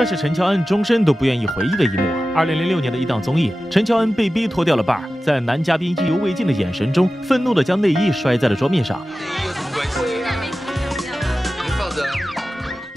这是陈乔恩终身都不愿意回忆的一幕。二零零六年的一档综艺，陈乔恩被逼脱掉了伴儿在男嘉宾意犹未尽的眼神中，愤怒地将内衣摔在了桌面上。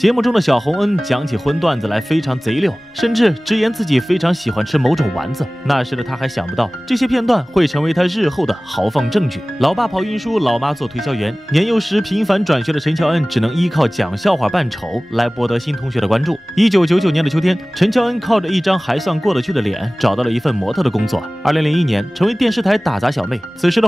节目中的小洪恩讲起荤段子来非常贼溜，甚至直言自己非常喜欢吃某种丸子。那时的他还想不到这些片段会成为他日后的豪放证据。老爸跑运输，老妈做推销员。年幼时频繁转学的陈乔恩只能依靠讲笑话扮丑来博得新同学的关注。一九九九年的秋天，陈乔恩靠着一张还算过得去的脸，找到了一份模特的工作。二零零一年，成为电视台打杂小妹。此时的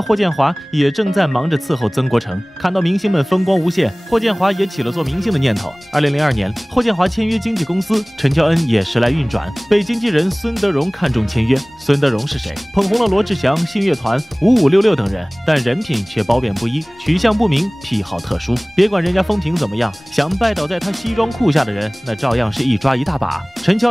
霍建华也正在忙着伺候曾国成。看到明星们风光无限，霍建华也起了做明星的念头。二零零。零二年，霍建华签约经纪公司，陈乔恩也时来运转，被经纪人孙德荣看中签约。孙德荣是谁？捧红了罗志祥、信乐团、五五六六等人，但人品却褒贬不一，取向不明，癖好特殊。别管人家风评怎么样，想拜倒在他西装裤下的人，那照样是一抓一大把。陈乔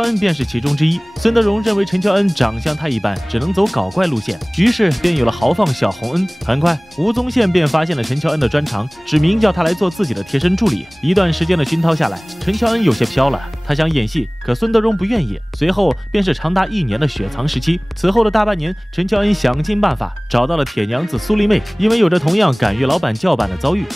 恩便是其中之一。孙德荣认为陈乔恩长相太一般，只能走搞怪路线，于是便有了豪放小洪恩。很快，吴宗宪便发现了陈乔恩的专长，指名叫他来做自己的贴身助理。一段时间的熏陶下。下来，陈乔恩有些飘了。他想演戏，可孙德荣不愿意。随后便是长达一年的雪藏时期。此后的大半年，陈乔恩想尽办法找到了铁娘子苏丽妹，因为有着同样敢于老板叫板的遭遇，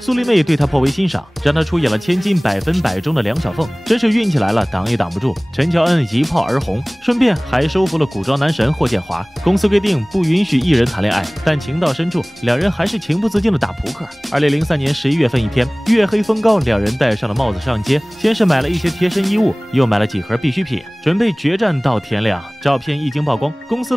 苏丽妹对他颇为欣赏，让他出演了《千金百分百》中的梁小凤。真是运气来了，挡也挡不住。陈乔恩一炮而红，顺便还收服了古装男神霍建华。公司规定不允许艺人谈恋爱，但情到深处，两人还是情不自禁的打扑克。二零零三年十一月份一天，月黑风高，两人戴上了帽子上街，先是买了一些贴身衣物。又买了几盒必需品，准备决战到天亮。照片一经曝光，公司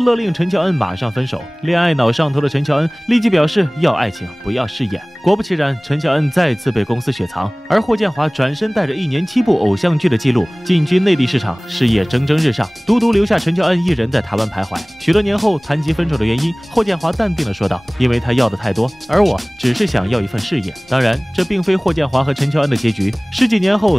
勒令陈乔恩马上分手。恋爱脑上头的陈乔恩立即表示要爱情，不要事业。果不其然，陈乔恩再次被公司雪藏，而霍建华转身带着一年七部偶像剧的记录进军内地市场，事业蒸蒸日上，独独留下陈乔恩一人在台湾徘徊。许多年后谈及分手的原因，霍建华淡定地说道：“因为他要的太多，而我只是想要一份事业。当然，这并非霍建华和陈乔恩的结局。十几年后，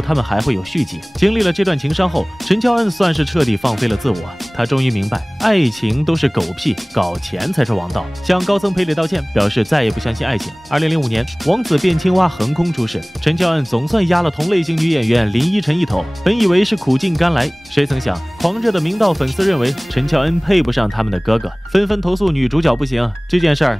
他们还会有续集。经历了这段情伤后，陈乔恩算是彻底放飞了自我。他终于明白，爱情都是狗屁，搞钱才是王道。向高层赔礼道歉，表示再也不相信爱情。二零零五年。王子变青蛙横空出世，陈乔恩总算压了同类型女演员林依晨一头。本以为是苦尽甘来，谁曾想狂热的明道粉丝认为陈乔恩配不上他们的哥哥，纷纷投诉女主角不行。这件事儿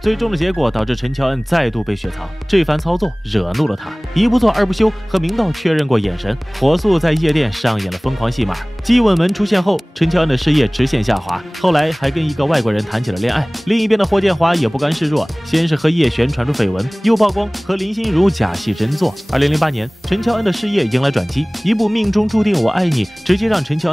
最终的结果导致陈乔恩再度被雪藏。这番操作惹怒了他，一不做二不休，和明道确认过眼神，火速在夜店上演了疯狂戏码。基吻门出现后，陈乔恩的事业直线下滑，后来还跟一个外国人谈起了恋爱。另一边的霍建华也不甘示弱，先是和叶璇传出绯闻，又曝光和林心如假戏真做。二零零八年，陈乔恩的事业迎来转机，一部《命中注定我爱你》直接让陈乔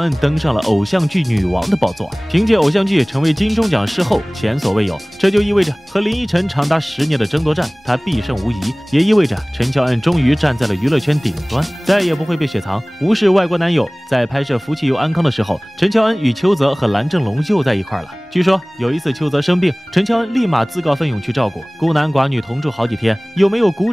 恩登上了偶像剧女王的宝座。凭借偶像剧成为金钟奖视后，前所未有。这就意味着和林依晨长达十年的争夺战，她必胜无疑。也意味着陈乔恩终于站在了娱乐圈顶端，再也不会被雪藏，无视外国男友。在拍摄《夫妻又安康》的时候，陈乔恩与邱泽和蓝正龙又在一块了。据说有一次邱泽生病，陈乔恩立马自告奋勇去照顾，孤男寡女同住好几天，有没有鼓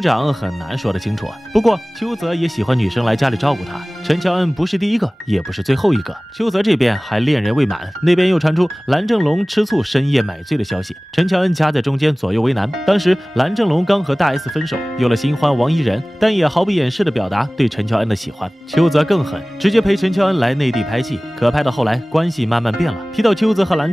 掌很难说得清楚。不过邱泽也喜欢女生来家里照顾他，陈乔恩不是第一个，也不是最后一个。邱泽这边还恋人未满，那边又传出蓝正龙吃醋深夜买醉的消息，陈乔恩夹在中间左右为难。当时蓝正龙刚和大 S 分手，有了新欢王一仁，但也毫不掩饰的表达对陈乔恩的喜欢。邱泽更狠，直接陪陈。陈乔恩来内地拍戏，可拍到后来关系慢慢变了。提到邱泽和蓝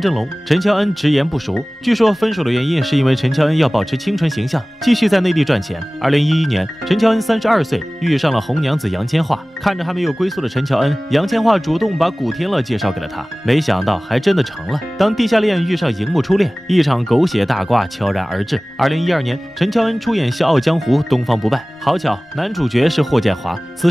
正龙，陈乔恩直言不熟。据说分手的原因是因为陈乔恩要保持清纯形象，继续在在内地赚钱。二零一一年，陈乔恩三十二岁，遇上了红娘子杨千嬅。看着还没有归宿的陈乔恩，杨千嬅主动把古天乐介绍给了他，没想到还真的成了。当地下恋遇上荧幕初恋，一场狗血大瓜悄然而至。二零一二年，陈乔恩出演《笑傲江湖》，东方不败。好巧，男主角是霍建华。此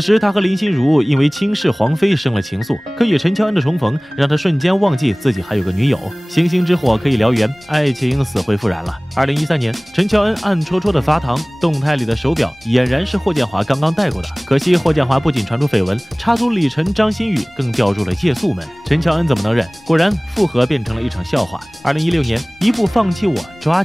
时他和林心如因为轻视皇妃。生了情愫，可与陈乔恩的重逢让他瞬间忘记自己还有个女友。星星之火可以燎原，爱情死灰复燃了。二零一三年，陈乔恩暗戳戳的发糖，动态里的手表俨然是霍建华刚刚戴过的。可惜霍建华不仅传出绯闻，插足李晨、张馨予，更掉入了夜宿门。陈乔恩怎么能忍？果然，复合变成了一场笑话。二零一六年，一部《放弃我，抓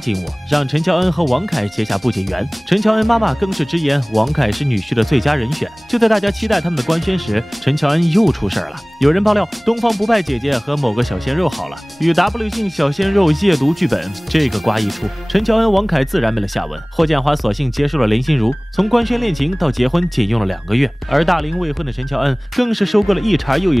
紧我》让陈乔恩和王凯结下不解缘。陈乔恩妈妈更是直言王凯是女婿的最佳人选。就在大家期待他们的官宣时，陈乔恩又。出事了！有人爆料，东方不败姐姐和某个小鲜肉好了。与 W 姓小鲜肉夜读剧本，这个瓜一出，陈乔恩、王凯自然没了下文。霍建华索性接受了林心如，从官宣恋情到结婚仅用了两个月。而大龄未婚的陈乔恩更是收割了一茬又一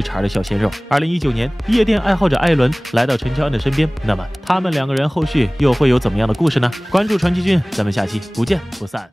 茬的小鲜肉。二零一九年，夜店爱好者艾伦来到陈乔恩的身边，那么他们两个人后续又会有怎么样的故事呢？关注传奇君，咱们下期不见不散。